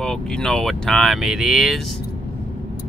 folk, you know what time it is.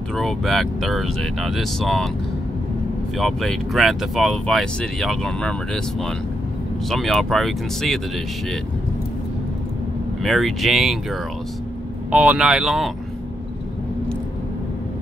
Throwback Thursday. Now this song, if y'all played Grand Theft Auto Vice City, y'all gonna remember this one. Some of y'all probably can see of this shit. Mary Jane Girls. All night long.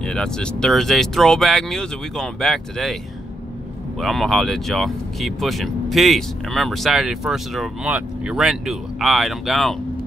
Yeah, that's this Thursday's throwback music. We going back today. But I'm gonna holler at y'all. Keep pushing. Peace. And remember, Saturday, first of the month, your rent due. Alright, I'm gone.